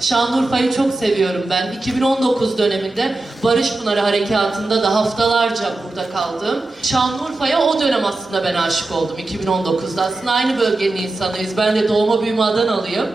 Şanlıurfa'yı çok seviyorum ben. 2019 döneminde Barış Pınarı Harekatı'nda da haftalarca burada kaldım. Şanlıurfa'ya o dönem aslında ben aşık oldum 2019'da. Aslında aynı bölgenin insanıyız. Ben de doğma büyüme Adanalıyım.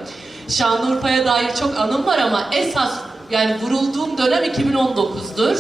Şanlıurfa'ya dair çok anım var ama esas yani vurulduğum dönem 2019'dur.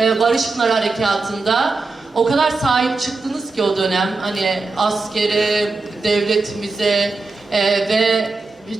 Ee, Barış Pınarı Harekatı'nda o kadar sahip çıktınız ki o dönem hani askere, devletimize e, ve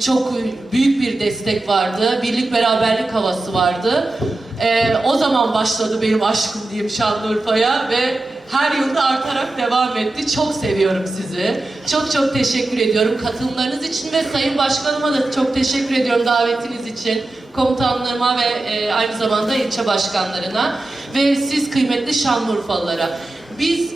çok büyük bir destek vardı. Birlik beraberlik havası vardı. E, o zaman başladı benim aşkım diyeyim Şanlıurfa'ya ve her yılda artarak devam etti. Çok seviyorum sizi. Çok çok teşekkür ediyorum katılımlarınız için ve Sayın Başkanıma da çok teşekkür ediyorum davetiniz için. Komutanlarıma ve e, aynı zamanda ilçe başkanlarına ve siz kıymetli Şanlıurfalılara. Biz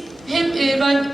hem e, ben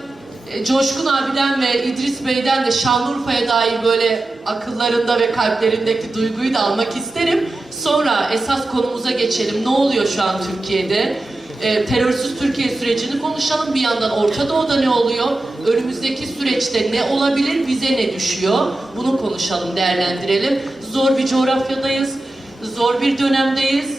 Coşkun abiden ve İdris Bey'den de Şanlıurfa'ya dair böyle akıllarında ve kalplerindeki duyguyu da almak isterim. Sonra esas konumuza geçelim. Ne oluyor şu an Türkiye'de? E, terörsüz Türkiye sürecini konuşalım. Bir yandan Orta Doğu'da ne oluyor? Önümüzdeki süreçte ne olabilir? Bize ne düşüyor? Bunu konuşalım, değerlendirelim. Zor bir coğrafyadayız. Zor bir dönemdeyiz.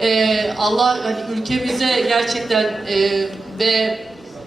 E, Allah hani ülkemize gerçekten e, ve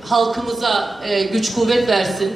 halkımıza e, güç kuvvet versin.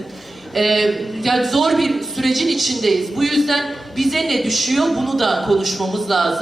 E, yani zor bir sürecin içindeyiz. Bu yüzden bize ne düşüyor bunu da konuşmamız lazım.